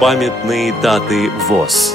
Памятные даты ВОЗ.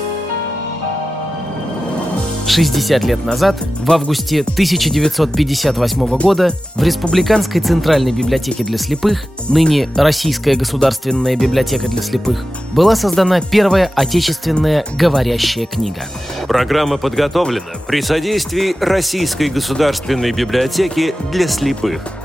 60 лет назад, в августе 1958 года, в Республиканской Центральной библиотеке для слепых, ныне Российская государственная библиотека для слепых, была создана первая отечественная говорящая книга. Программа подготовлена при содействии Российской государственной библиотеки для слепых –